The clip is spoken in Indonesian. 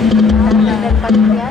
dan panitia